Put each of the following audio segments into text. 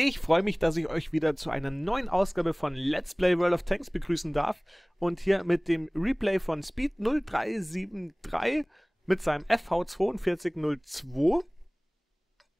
Ich freue mich, dass ich euch wieder zu einer neuen Ausgabe von Let's Play World of Tanks begrüßen darf und hier mit dem Replay von Speed 0373 mit seinem FV4202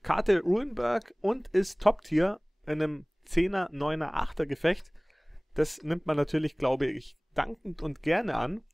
Karte Ruhenberg und ist Top-Tier in einem 10er, 9er, 8er Gefecht. Das nimmt man natürlich, glaube ich, dankend und gerne an.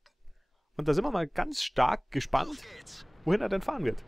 Und da sind wir mal ganz stark gespannt, wohin er denn fahren wird.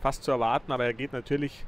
Fast zu erwarten, aber er geht natürlich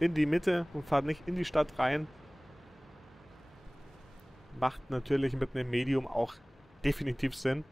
in die Mitte und fährt nicht in die Stadt rein. Macht natürlich mit einem Medium auch definitiv Sinn.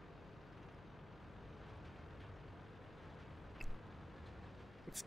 Jetzt,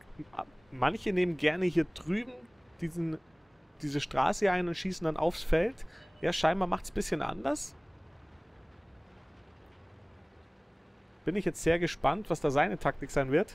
manche nehmen gerne hier drüben diesen, diese Straße ein und schießen dann aufs Feld. Ja, scheinbar macht es ein bisschen anders. Bin ich jetzt sehr gespannt, was da seine Taktik sein wird.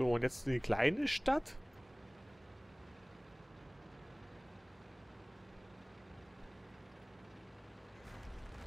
So, und jetzt die kleine Stadt.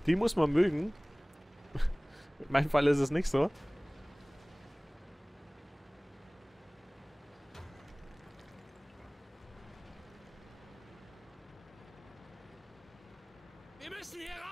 Die muss man mögen. In meinem Fall ist es nicht so.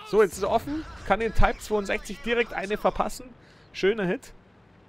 So, jetzt ist er offen. Kann den Type 62 direkt eine verpassen. Schöner Hit.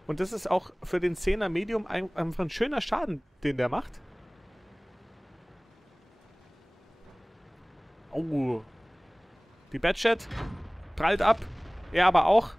Und das ist auch für den 10er Medium einfach ein schöner Schaden, den der macht. Oh. Die Batchat prallt ab. Er aber auch.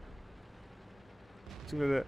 Beziehungsweise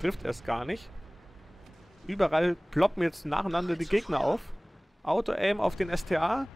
trifft er es gar nicht. Überall ploppen jetzt nacheinander die Gegner auf. Auto-Aim auf den STA.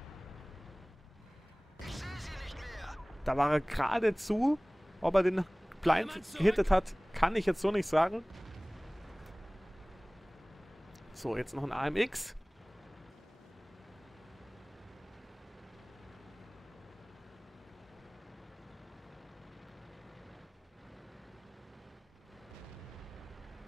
Da war er geradezu. Ob er den blind gehittet hat, kann ich jetzt so nicht sagen. So, jetzt noch ein AMX.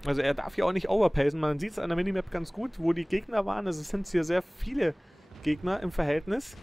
Also er darf ja auch nicht overpacen. Man sieht es an der Minimap ganz gut, wo die Gegner waren. Also es sind hier sehr viele Gegner im Verhältnis.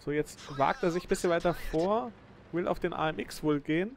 So, jetzt wagt er sich ein bisschen weiter vor. Will auf den AMX wohl gehen.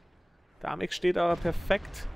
Der AMX steht aber perfekt.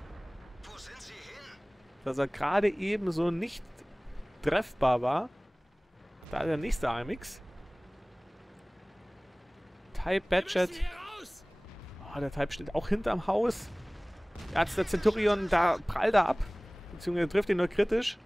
Dass er gerade eben so nicht treffbar war. Da der nächste AMX. Type Badget. Oh, der Type steht auch hinterm Haus. Jetzt der Centurion, da prallt er ab. Beziehungsweise trifft ihn nur kritisch.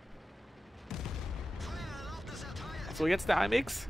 So, jetzt der AMX.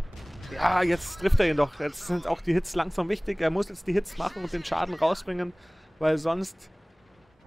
Ja, jetzt trifft er ihn doch. Jetzt sind auch die Hits langsam wichtig. Er muss jetzt die Hits machen und den Schaden rausbringen weil sonst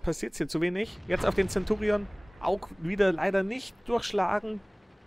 passiert es hier zu wenig. Jetzt auf den Centurion auch wieder leider nicht durchschlagen.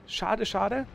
Schade, schade.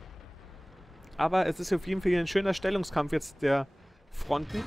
Aber es ist auf jeden Fall ein schöner Stellungskampf jetzt der Fronten.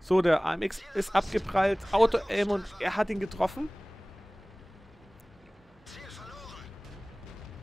So, der AMX ist abgeprallt. Auto-Aim und er hat ihn getroffen.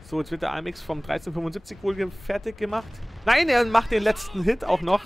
So, jetzt wird der AMX vom 1375 wohl fertig gemacht. Nein, er macht den letzten Hit auch noch.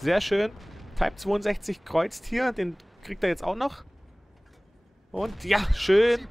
Sehr schön. Type 62 kreuzt hier. Den kriegt er jetzt auch noch. Und ja, schön.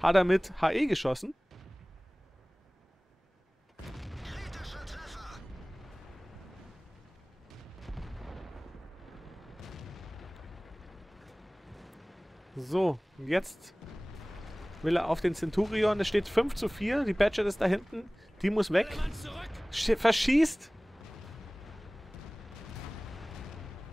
Hat er mit HE geschossen. So, jetzt will er auf den Centurion. Es steht 5 zu 4. Die Badger ist da hinten. Die muss weg. Verschießt.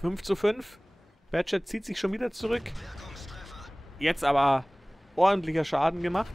5 zu 5. Badger zieht sich schon wieder zurück. Jetzt aber ordentlicher Schaden gemacht.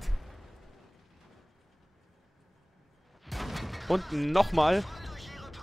Und nochmal.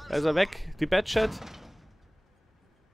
Da ist er weg. Die Badchat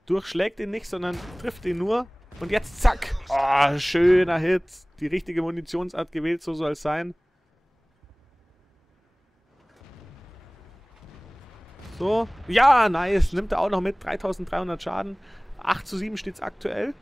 durchschlägt ihn nicht, sondern trifft ihn nur. Und jetzt zack. Oh, schöner Hit. Die richtige Munitionsart gewählt, so soll es sein. So. Ja, nice. Nimmt er auch noch mit. 3300 Schaden. 8 zu 7 steht es aktuell.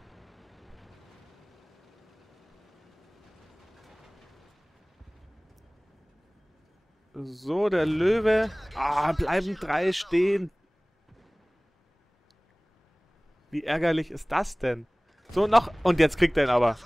So, der Löwe. Ah, bleiben drei stehen. Wie ärgerlich ist das denn? So, noch. Und jetzt kriegt er ihn aber.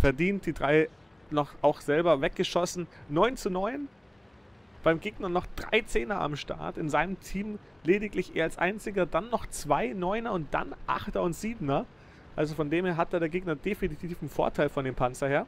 Verdient die drei noch auch selber weggeschossen. 9 zu 9. Beim Gegner noch drei Zehner am Start. In seinem Team lediglich er als einziger. Dann noch zwei Neuner und dann Achter und Siebener. Also von dem her hat da der Gegner definitiv einen Vorteil von dem Panzer her.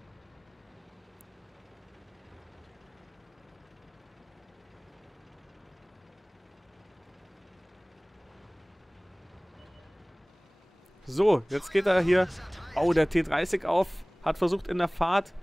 So, jetzt geht er hier. Oh, der T30 auf. Hat versucht in der Fahrt.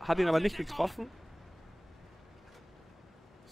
Hat ihn aber nicht getroffen.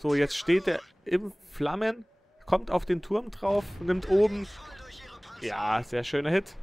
So, jetzt steht er im Flammen. Kommt auf den Turm drauf. Nimmt oben. Ja, sehr schöner Hit.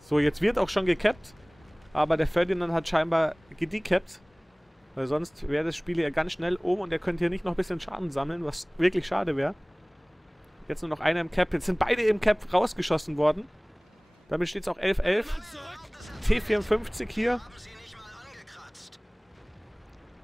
So, jetzt wird auch schon gekappt. Aber der Ferdinand hat scheinbar gedecapt. Weil sonst wäre das Spiel ja ganz schnell um und er könnte hier nicht noch ein bisschen Schaden sammeln, was wirklich schade wäre. Jetzt nur noch einer im Cap. Jetzt sind beide im Cap rausgeschossen worden. Damit steht es auch 11-11. T54 hier.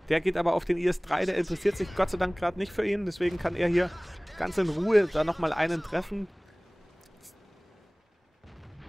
Der geht aber auf den IS-3. Der interessiert sich Gott sei Dank gerade nicht für ihn. Deswegen kann er hier ganz in Ruhe da nochmal einen treffen.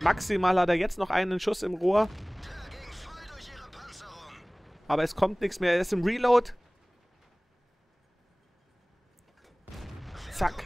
Maximal hat er jetzt noch einen Schuss im Rohr. Aber es kommt nichts mehr. Er ist im Reload. Zack.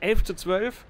11 zu 12.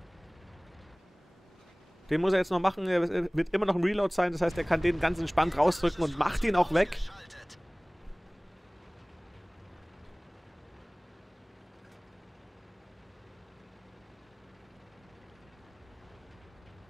Den muss er jetzt noch machen. Er wird immer noch im Reload sein. Das heißt, er kann den ganz entspannt rausdrücken und macht ihn auch weg.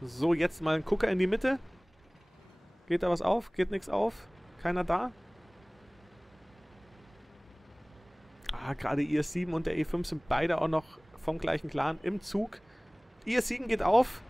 So, jetzt mal ein Gucker in die Mitte. Geht da was auf? Geht nichts auf? Keiner da? Ah, gerade IS-7 und der E5 sind beide auch noch vom gleichen Clan im Zug. IS-7 geht auf.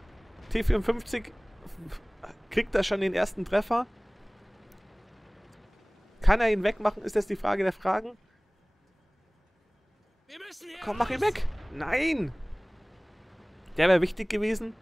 T54 kriegt da schon den ersten Treffer. Kann er ihn wegmachen? Ist das die Frage der Fragen? Komm, mach ihn weg! Nein! Der wäre wichtig gewesen.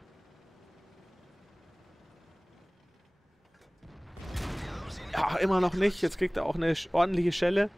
Ja, immer noch nicht. Jetzt kriegt er auch eine ordentliche Schelle.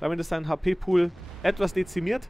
Damit ist sein HP-Pool etwas dezimiert.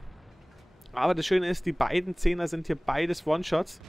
Aber das Schöne ist, die beiden Zehner sind hier beides One-Shots.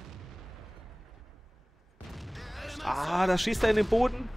Ah, da schießt er in den Boden.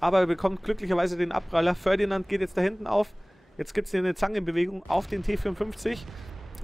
Aber er bekommt glücklicherweise den Abpraller. Ferdinand geht jetzt da hinten auf. Jetzt gibt es hier eine Zangenbewegung auf den T54.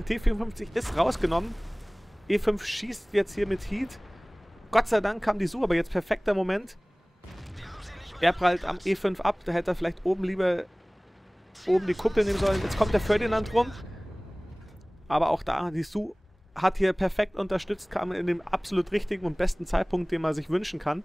T54 ist rausgenommen. E5 schießt jetzt hier mit Heat. Gott sei Dank kam die Su, aber jetzt perfekter Moment. Er prallt am E5 ab. Da hätte er vielleicht oben lieber oben die Kuppel nehmen sollen. Jetzt kommt der Ferdinand rum. Aber auch da, die Su hat hier perfekt unterstützt, kam in dem absolut richtigen und besten Zeitpunkt, den man sich wünschen kann.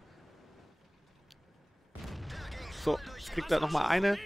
So, jetzt kriegt er nochmal eine.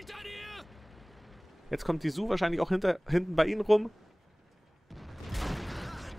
Jetzt kommt die Su wahrscheinlich auch hinter, hinten bei ihm rum.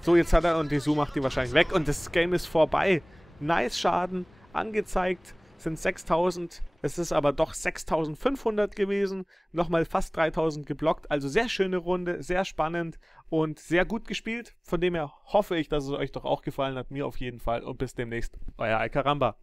So, jetzt hat er und die Su macht die wahrscheinlich weg und das Game ist vorbei. Nice Schaden, angezeigt sind 6000. Es ist aber doch 6500 gewesen. Nochmal fast 3000 geblockt. Also sehr schöne Runde, sehr spannend und sehr gut gespielt. Von dem her hoffe ich, dass es euch doch auch gefallen hat. Mir auf jeden Fall. Und bis demnächst. Euer Alcaramba.